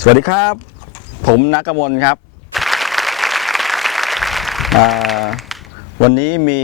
สวัสดีครับ ผมนักกมลครับอ่าวันนี้มี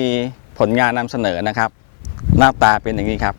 ผลงานนำเสนอนะครับ หน้าตาเป็นอย่างนี้ครับ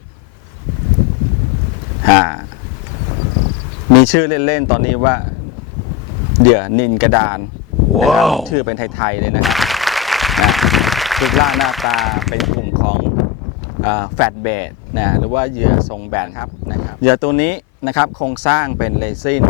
อ่ามีชื่อเล่นๆตอนนี้ว่าเดี๋ยวนินกระดานนะครับชื่อเป็นไทยๆเลยนะครับนะรูปร่างหน้าตาเป็นกลุ่มของ แฟตเบดนะหรือว่าเหยื่อทรงแบนครับนะครับเหยื่อตัวนี้นะครับโครงสร้างเป็นเลซิน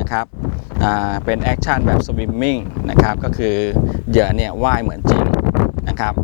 นะครับเป็นแอคชั่นแบบสวิมมิ่งนะครับก็คือเหยื่อเนี่ยว่ายเหมือนจริงนะครับ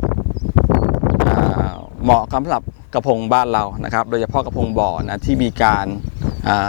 เหมาะสำหรับกระพงบ้านเรานะครับ โดยเฉพาะกระพงบ่อนะที่มีการ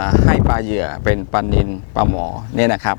าให้ปลาเหยื่อเป็นปลานิลปลาหมอเนี่ยนะครับ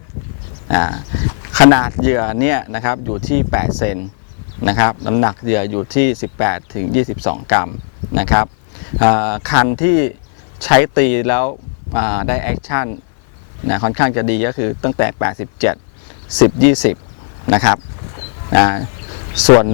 ขนาดเหยื่อเนี่ยนะครับอยู่ที่ 8 เซนนะครับน้ำหนักเหยื่ออยู่ที่ 18ถึง22 กรัม นะครับคันที่ใช้ตีแล้วได้แอคชั่นนะค่อนข้างจะดีก็คือตั้งแต่ 87 10 20 นะครับอ่าส่วน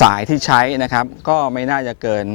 สายที่ใช้นะครับ ก็ไม่น่าจะเกิน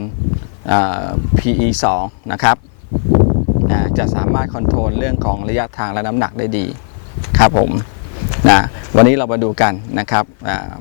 อ่า PE 2 นะครับอ่าจะสามารถคอนโทรลเรื่องของระยะทางและน้ำหนักได้ดีครับผมนะวันนี้เรามาดูกันนะครับ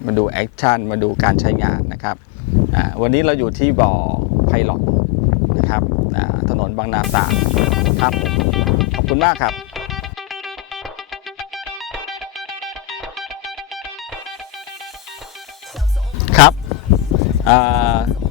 มาดูแอคชั่นมาดูการใช้งานนะครับ วันนี้เราอยู่ที่บ่อไพลอตนะครับถนนบางนาตราดครับผมขอบคุณมากครับครับ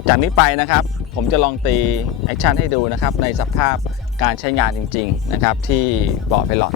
จากนี้ไปนะครับผมจะลองตีแอคชั่นให้ดูนะครับในสภาพการใช้งานจริงๆนะครับที่บ่อไพลอต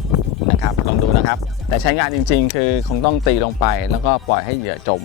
นะครับลองดูนะครับ แต่ใช้งานจริง ๆ คือคงต้องตีลงไป แล้วก็ปล่อยให้เหยื่อจม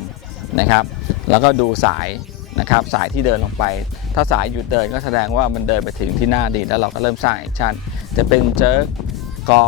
นะครับ แล้วก็ดูสาย นะครับสายที่เดินลงไป ถ้าสายหยุดเดินก็แสดงว่ามันเดินไปถึงที่หน้าดินแล้วเราก็เริ่มสร้างแอคชั่นจะเป็นเจิร์กกอ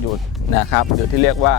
หยุดนะครับหรือที่เรียกว่า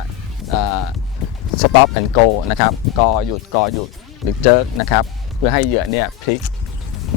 stop and go นะครับกอหยุดกอหยุดหรือเจิกนะครับเพื่อให้เหยื่อเนี่ยพลิก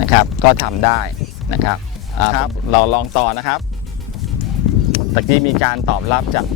นะครับก็ทำได้นะครับอ่าครับเราลองต่อนะครับตะกี้มีการตอบรับจาก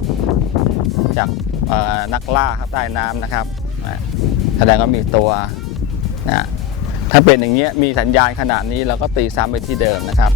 จากเอ่อนักล่าครับใต้น้ำนะครับอ่าแสดงว่ามีตัวนะ ถ้าเป็นอย่างเงี้ยมีสัญญาณขนาดนี้เราก็ตีซ้ำไปที่เดิมนะครับ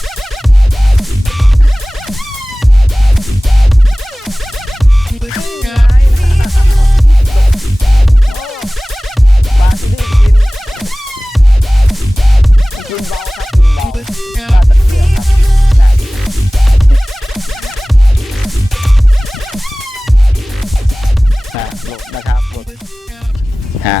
ฮะ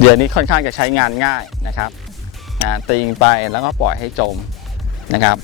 เดี๋ยวนี้ค่อนข้างจะใช้งานง่ายนะครับนะตีงไปแล้วก็ปล่อยให้จมนะครับ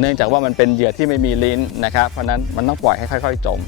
เนื่องจากว่ามันเป็นเหยื่อที่ไม่มีลิ้นนะครับ เพราะนั้นมันต้องปล่อยให้ค่อย ๆ จม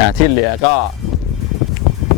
นะที่เหลือก็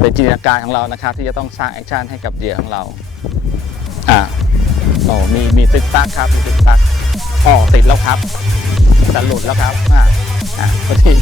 เป็นจินตนาการของเรานะครับ ที่จะต้องสร้างแอคชั่นให้กับเหยื่อของเราอ่าโอ้มีมีติดตักครับมีติดตักอ๋อติดแล้วครับแต่หลุดแล้วครับอ่าอ่าพอดี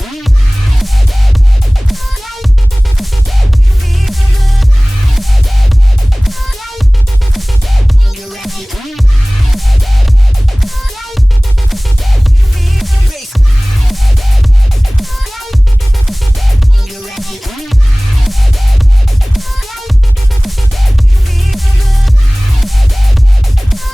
Yeah.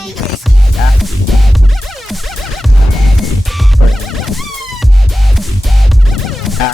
นะ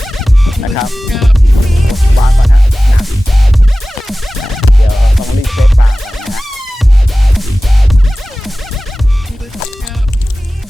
นะครับวางก่อนฮะนะเดี๋ยวต้องรีบเช็คปา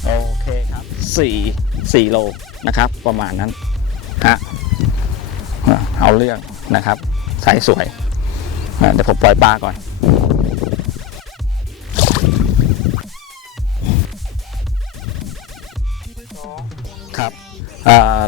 โอเคครับสี่สี่โลนะครับประมาณนั้นฮะเอาเรื่องนะครับสายสวยเดี๋ยวผมปล่อยปลาก่อน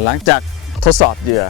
หลังจากทดสอบเหยื่อ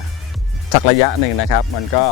สักระยะหนึ่งนะครับ มันก็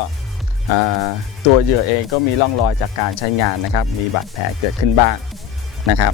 ตัวเหยื่อเองก็มีร่องรอยจากการใช้งานนะครับ มีบาดแผลเกิดขึ้นบ้างนะครับ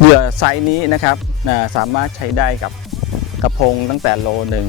เหยื่อไซส์นี้นะครับสามารถใช้ได้กับกระพงตั้งแต่โลหนึ่ง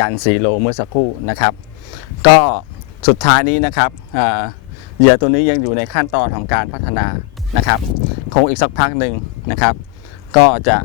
ยัน4โลเมื่อสักครู่นะครับ ก็สุดท้ายนี้นะครับเหยื่อตัวนี้ยังอยู่ในขั้นตอนของการพัฒนานะครับ คงอีกสักพักหนึ่งนะครับ ก็จะ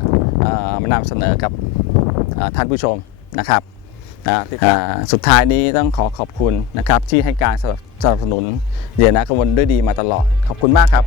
มานำเสนอกับเอ่อท่านผู้ชมนะครับอ่าอ่าสุดท้ายนี้ต้องขอขอบคุณนะครับที่ให้การสนับสนับสนุนเหยื่อนักกวนด้วยดีมาตลอดขอบคุณมากครับ